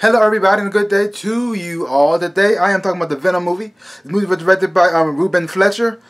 Hello everybody and a good day to you all. Today I am talking about the Venom movie. The movie was directed by um, Ruben Fleischer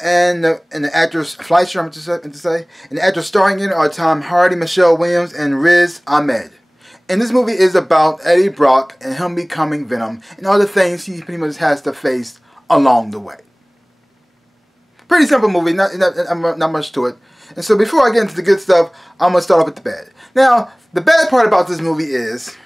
and, uh, and the actors Fleischer, I'm say, to say. And the actors starring in are Tom Hardy, Michelle Williams, and Riz Ahmed. And this movie is about Eddie Brock and him becoming Venom and all the things he pretty much has to face along the way. Pretty simple movie, not, not, not much to it. And so before I get into the good stuff, I'm going to start off with the bad. Now, the bad part about this movie is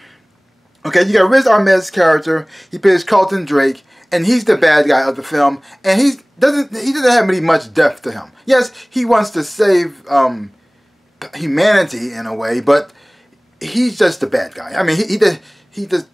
Okay, you got Riz Ahmed's character. He plays Carlton Drake, and he's the bad guy of the film. And he doesn't he doesn't have any much depth to him. Yes, he wants to save um, humanity in a way, but he's just the bad guy. I mean, he he does he does.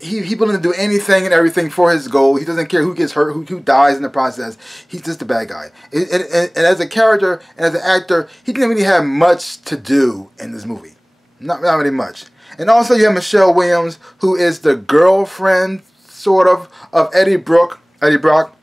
He, he willing to do anything and everything for his goal. He doesn't care who gets hurt, who, who dies in the process. He's just a bad guy. And, and, and as a character and as an actor, he didn't really have much to do in this movie. Not, not really much. And also you have Michelle Williams, who is the girlfriend, sort of, of Eddie Brock. Eddie Brock.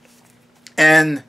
And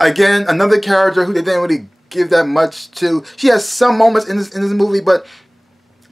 again, another character who they didn't really give that much to. She has some moments in this in this movie, but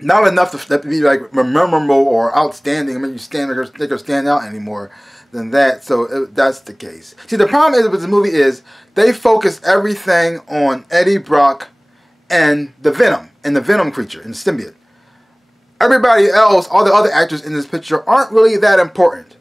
not enough to, to be like memorable or outstanding. I mean, you stand make her stand out anymore than that. So it, that's the case. See, the problem is with this movie is they focus everything on Eddie Brock and the Venom and the Venom creature and the symbiote everybody else, all the other actors in this picture aren't really that important.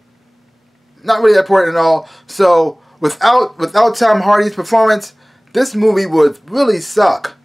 Not really that important at all. So without without Tom Hardy's performance, this movie would really suck.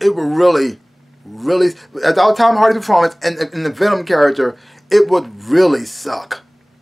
It would really, really without Tom Hardy's performance and, and the Venom character, it would really suck.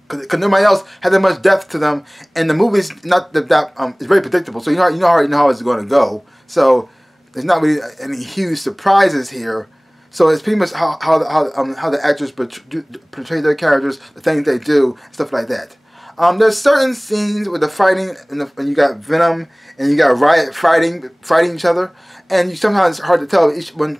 Because nobody else had that much depth to them, and the movie's not that, that um, it's very predictable. So you know you know already know how it's going to go. So there's not really any huge surprises here. So it's pretty much how how the, how, um, how the actors portray their characters, the things they do, stuff like that. Um, there's certain scenes with the fighting, and, the, and you got Venom and you got Riot fighting fighting each other, and you sometimes it's hard to tell each one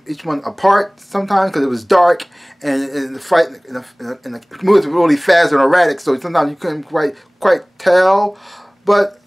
each one apart sometimes because it was dark and, and the fight and the, and the moves were really fast and erratic, so sometimes you couldn't quite quite tell. But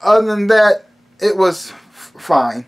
other than that, it was fine.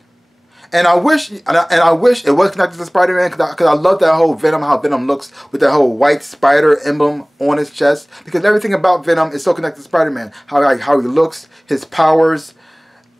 And I wish, and I, and I wish it was connected to Spider-Man because I, I, love that whole Venom, how Venom looks with that whole white spider emblem on his chest. Because everything about Venom is so connected to Spider-Man. How like how he looks, his powers,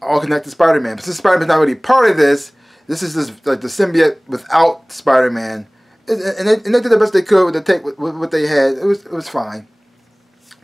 all connected to Spider-Man. But since Spider-Man's not really part of this, this is just like the symbiote without Spider-Man. And, and, they, and they did the best they could with the take with, with what they had. It was it was fine.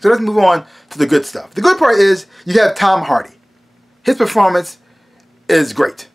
So let's move on to the good stuff. The good part is you have Tom Hardy. His performance is great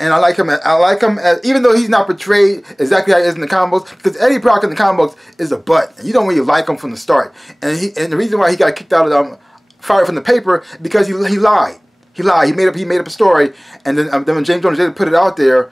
and I like him. I like him as, even though he's not portrayed exactly how he is in the comic books. Because Eddie Brock in the comic books is a butt, you don't really like him from the start. And he and the reason why he got kicked out of um, fired from the paper because he he lied. He lied. He made up he made up a story, and then um, then when James Jones did put it out there,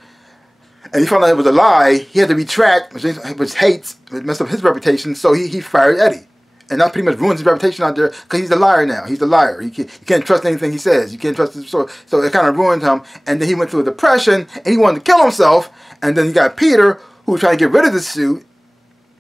and he found out it was a lie, he had to retract, which, which hates, which messed up his reputation. So he he fired Eddie and that pretty much ruins his reputation out there because he's a liar now. He's a liar. You can't, you can't trust anything he says. You can't trust his story. So it kind of ruined him. And then he went through a depression and he wanted to kill himself. And then you got Peter who was trying to get rid of the suit,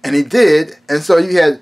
and he did. And so you had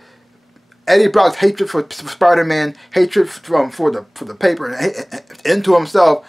Eddie Brock's hatred for, for Spider-Man, hatred from for the for the paper, and into himself.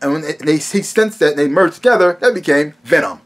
And when they, they he sensed that and they merged together, that became Venom,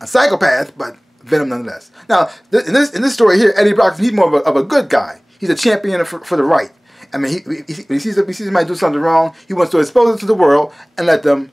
a psychopath, but Venom nonetheless. Now, th in this in this story here, Eddie Brock, he's more of a, of a good guy. He's a champion for, for the right. I mean, he, he, he, sees, he sees somebody do something wrong, he wants to expose it to the world and let them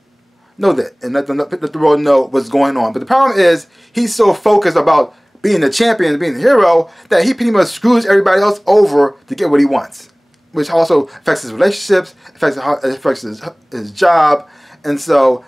know that, and let, them, let the world know what's going on. But the problem is, he's so focused about being the champion, being the hero, that he pretty much screws everybody else over to get what he wants. Which also affects his relationships, affects, affects his, his job, and so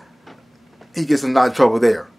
he gets in a lot of trouble there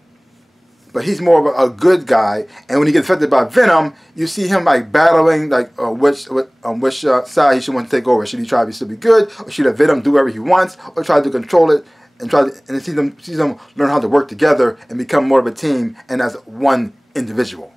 but he's more of a, a, good guy. And when he gets affected by Venom, you see him like battling like uh, which on which uh, side he should want to take over. Should he try to still be good, or should have Venom do whatever he wants, or try to control it and try to and see them see them learn how to work together and become more of a team and as one individual.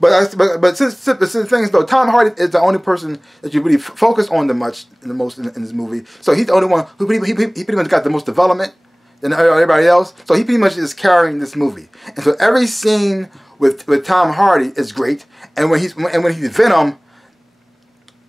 But, but, but since, the thing is though, Tom Hardy is the only person that you really focus on the much the most in, in this movie. So he's the only one who he, he, he pretty much got the most development than everybody else. So he pretty much is carrying this movie. And so every scene with with Tom Hardy is great, and when he's and when he's Venom,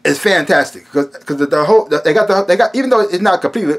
is fantastic because because the, the, whole they got the they got even though it's not completely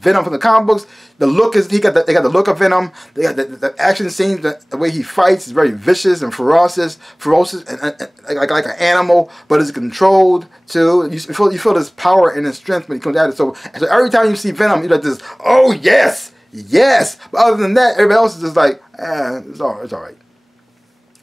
Venom from the comic books, The look is he got the, they got the look of Venom. They got the, the action scenes, the, the, way he fights is very vicious and ferocious, ferocious and, and, and, like like an animal, but it's controlled too. You feel you feel his power and his strength when he comes at it. So, so every time you see Venom, you're like this, oh yes, yes. But other than that, everybody else is just like, eh, it's all it's all right.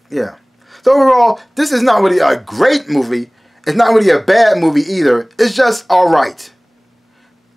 Yeah. So overall, this is not really a great movie. It's not really a bad movie either. It's just all right.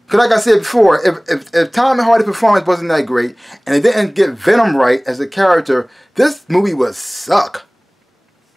Because like I said before, if, if, if Tom Hardy's performance wasn't that great, and they didn't get Venom right as a character, this movie would suck.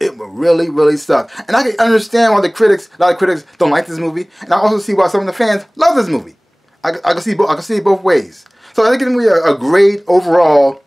It would really, really suck. And I can understand why the critics, a lot of critics don't like this movie, and I also see why some of the fans love this movie. I, I can see both. I can see it both ways. So I think it's gonna be a, a great overall.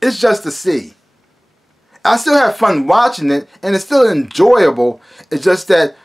It's just to see. I still have fun watching it, and it's still enjoyable. It's just that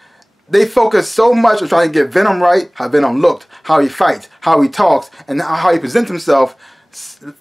they focus so much on trying to get Venom right, how Venom looked, how he fights, how he talks, and how he presents himself.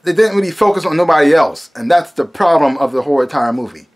They didn't really focus on nobody else, and that's the problem of the whole entire movie.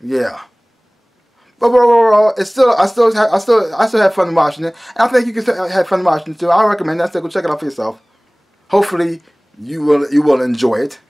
Yeah. But overall, it's still I still I still I still have fun watching it, and I think you can have fun watching it too. I recommend that. So go check it out for yourself. Hopefully, you will you will enjoy it.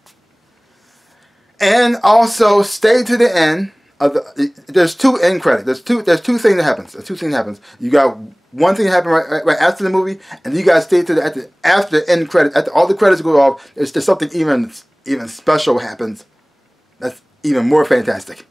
And also stay to the end of the, there's two end credits. There's two. There's two things that happens. There's two things that happens. You got one thing happen right, right, right after the movie, and you guys stay to the, at the after the end credit. After all the credits go off, there's, there's something even even special happens. That's even more fantastic.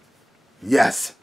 Yes,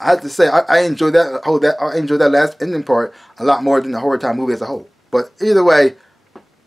I have to say I, I enjoyed that whole that I enjoyed that last ending part a lot more than the horror time movie as a whole. But either way,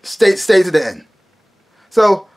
stay stay to the end. So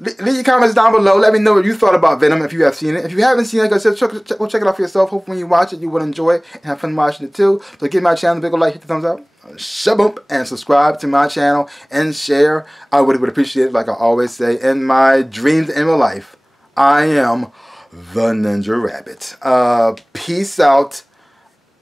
Leave your comments down below. Let me know what you thought about Venom if you have seen it. If you haven't seen it, said, check, check, go check it out for yourself. Hopefully when you watch it, you will enjoy it and have fun watching it too. So give my channel a big like, hit the thumbs up, shaboom, and subscribe to my channel and share. I would, would appreciate it, like I always say, in my dreams and my life. I am the Ninja Rabbit. Uh, peace out,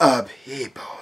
uh, peoples.